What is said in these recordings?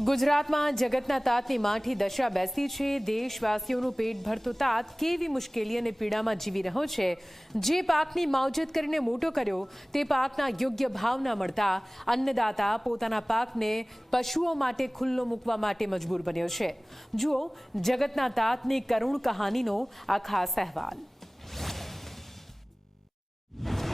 ગુજરાતમાં જગતના તાતની માઠી દશા બેસી છે. દેશવાસીઓનું પેટ ભરતો તાત કેવી મુશ્કેલી અને પીડામાં જીવી રહ્યો છે. જે પાકની માવજત કરીને મોટો કર્યો, તે પાકના યોગ્ય ભાવ ન મળતા અન્નદાતા પોતાના પાકને પશુઓ માટે ખુલ્લો મૂકવા માટે મજબૂર બન્યો છે. જુઓ, જગતના તાતની કરુણ કહાનીનો આ ખાસ અહેવાલ.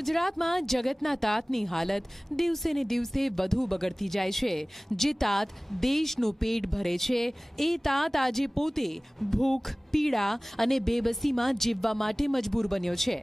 ગુજરાતમાં જગતના તાતની હાલત દિવસે ને દિવસે વધુ બગડતી જાય છે. જે તાત દેશનું પેટ ભરે છે, એ તાત આજે પોતે ભૂખ, પીડા અને બેબસીમાં જીવવા માટે મજબૂર બન્યો છે.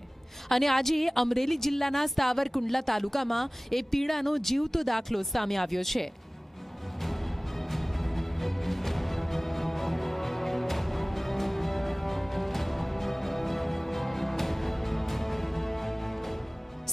અને આજે અમરેલી જિલ્લાના સાવરકુંડલા તાલુકામાં એ પીડાનો જીવતો દાખલો સામે આવ્યો છે.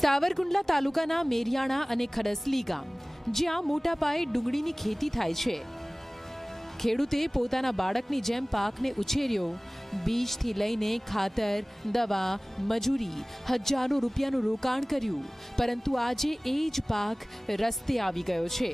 સાવરકુંડલા તાલુકાના મેરિયાણા અને ખડસલી ગામ, જ્યાં મોટા પાયે ડુંગળીની ખેતી થાય છે. ખેડૂતે પોતાના બાળકની જેમ પાકને ઉછેર્યો. બીજથી લઈને ખાતર, દવા, મજૂરી, હજારો રૂપિયાનું રોકાણ કર્યું. પરંતુ આજે એ જ પાક રસ્તે આવી ગયો છે.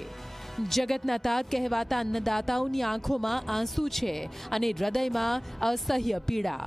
જગતના તાત કહેવાતા અન્નદાતાઓની આંખોમાં આંસુ છે અને હૃદયમાં અસહ્ય પીડા.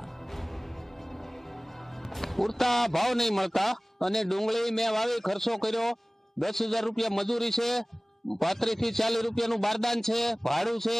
પૂરતા ભાવ નહીં મળતા અને ડુંગળી મેં વાવી, ખર્ચો કર્યો. દસ હજાર રૂપિયા મજૂરી છે પાંત્રીસથી ચાલીસ રૂપિયાનું બારદાન છે, ભાડું છે.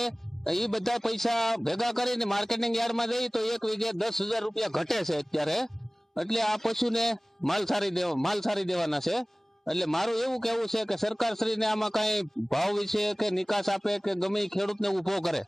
એ બધા પૈસા ભેગા કરીને માર્કેટિંગ યાર્ડમાં જઈ તો એક વીઘે દસ હજાર રૂપિયા ઘટે છે અત્યારે. એટલે આ પશુને માલ સારી દેવા, માલ સારી દેવાના છે. એટલે મારું એવું કેવું છે કે સરકાર શ્રીને આમાં કઈ ભાવ વિશે કે નિકાસ આપે કે ગમે ખેડૂતને ઊભો કરે.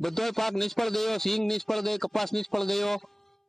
બધોય પાક નિષ્ફળ ગયો, સિંગ નિષ્ફળ ગઈ, કપાસ નિષ્ફળ ગયો.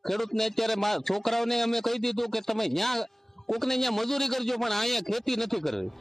ખેડૂતને અત્યારે છોકરાઓને અમે કહી દીધું કે તમે ત્યાં કોકને ત્યાં મજૂરી કરજો પણ અહીંયા ખેતી નથી કરવી.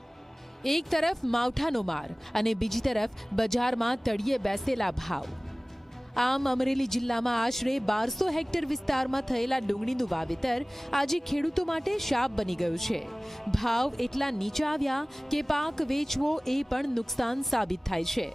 એક તરફ માવઠાનો માર અને બીજી તરફ બજારમાં તળિયે બેસેલા ભાવ. આમ અમરેલી જિલ્લામાં આશરે બારસો હેક્ટર વિસ્તારમાં થયેલા ડુંગળીનું વાવેતર આજે ખેડૂતો માટે શાપ બની ગયું છે. ભાવ એટલા નીચા આવ્યા કે પાક વેચવો એ પણ નુકસાન સાબિત થાય છે.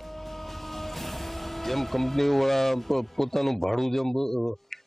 જેમ કંપનીવાળા પોતાનું ભાડું જેમ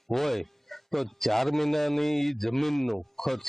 હોય તો ચાર મહિનાની જમીનનો ખર્ચ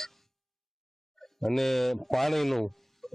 અને પાણીનું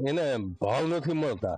એને ભાવ નથી મળતા.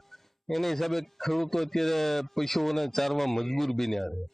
એના હિસાબે ખેડૂતો અત્યારે પશુઓને ચારવા મજબૂર બન્યા છે.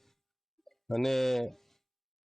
અને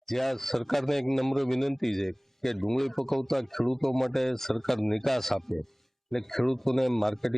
જ્યાં સરકારને એક નમ્ર વિનંતી છે કે ડુંગળી પકવતા ખેડૂતો માટે સરકાર નિકાસ આપે એટલે ખેડૂતોને માર્કેટ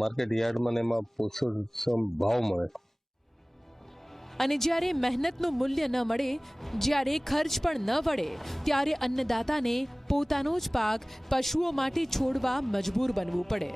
માર્કેટ યાર્ડમાં એમાં પોષણ ભાવ મળે. અને જ્યારે મહેનતનું મૂલ્ય ન મળે, જ્યારે ખર્ચ પણ ન વળે, ત્યારે અન્નદાતાને પોતાનો જ પાક પશુઓ માટે છોડવા મજબૂર બનવું પડે.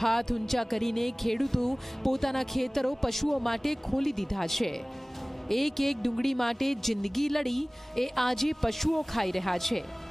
હાથ ઊંચા કરીને ખેડૂતો પોતાના ખેતરો પશુઓ માટે ખોલી દીધા છે. એક એક ડુંગળી માટે જિંદગી લડી એ આજે પશુઓ ખાઈ રહ્યા છે.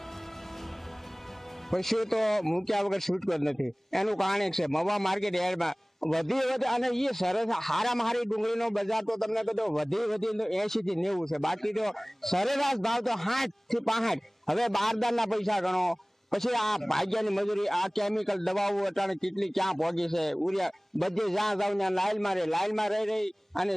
પશુ તો મૂક્યા વગર છૂટકો જ નથી. એનું કારણ એક છે મવા માર્કેટ એરમાં વધી વધી અને એ સરસ હારામાં હારી ડુંગળીનો બજાર તો તમને કહ્યું વધી વધી એસી થી નેવું છે. બાકી તો સરેરાશ ભાવ તો સાઠથી પાસઠ. હવે બારદારના પૈસા ગણો. પછી આ ભાગ્યની મજૂરી, આ કેમિકલ દવાઓ અટાણે કેટલી ક્યાં પહોંચી છે? ઉરિયા બધી જ્યાં જાવ ત્યાં લાઇનમાં રહી લાઇનમાં રહી રહી અને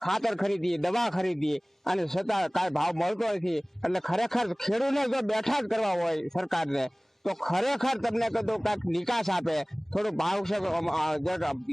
ખાતર ખરીદીએ, દવા ખરીદીએ અને છતાં કાંઈ ભાવ મળતો નથી. એટલે ખરેખર ખેડૂતને જો બેઠા જ કરવા હોય સરકારને તો ખરેખર તમને કીધું કાંઈક નિકાસ આપે થોડું ભાવ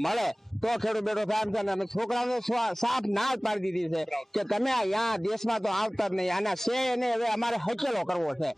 મળે, તો ખેડૂત બેઠો થાય છે અને છોકરાને સાફ ના જ પાડી દીધી છે કે તમે અહીંયા દેશમાં તો આવતા નહીં, આના છે એને હવે અમારે હકેલો કરવો છે.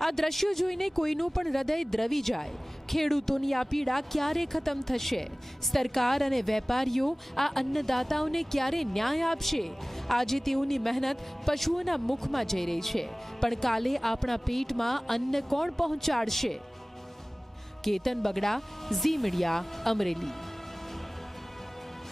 આ દ્રશ્યો જોઈને કોઈનું પણ હૃદય દ્રવી જાય. ખેડૂતોની આ પીડા ક્યારે ખતમ થશે? સરકાર અને વેપારીઓ આ અન્નદાતાઓને ક્યારે ન્યાય આપશે? આજે તેઓની મહેનત પશુઓના મુખમાં જઈ રહી છે. પણ કાલે આપણા પેટમાં અન્ન કોણ પહોંચાડશે? Ketan Bagda, Zee media, Amreli.